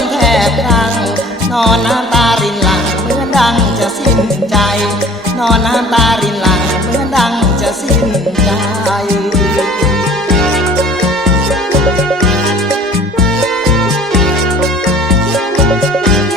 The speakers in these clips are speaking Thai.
ดรร้อนแทบพัง นอนน้ำตารินหลังเหมือนดังจะสิ้นใจ นอนน้ำตารินหลังเหมือนดังจะสิ้นใจ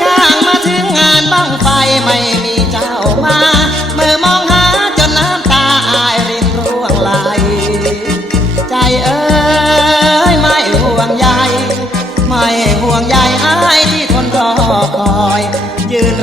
ย่างมาถึงงานบ้างไฟไม่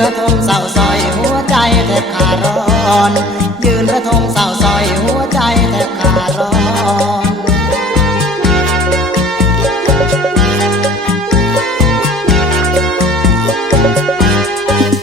ระทมเศร้าซอยหัวใจแทบขาดร้อน ยืนระทมเศร้าซอยหัวใจแทบขาดร้อน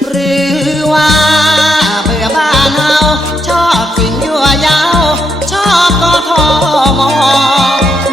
หรือว่าเบื่อบ้านเฮาชอบสิ่งยั่วยาวชอบกทม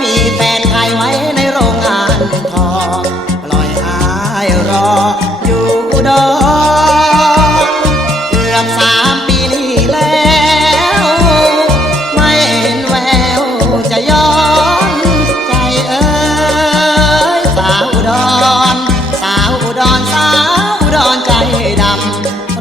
มีแฟนไทยไว้ในโรงงานทองปล่อยอายรออยู่อุ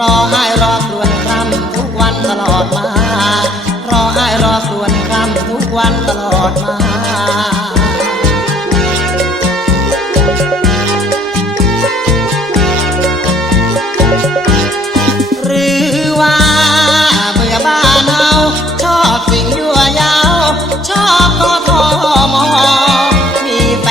รอให้รอครวนคร่ำทุกวันตลอดมา รอให้รอครวนคร่ำทุกวันตลอดมา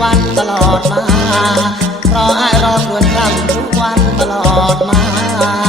วันตลอดมารอะอาร้องรวนคำทุกวันตลอดมา